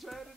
Do?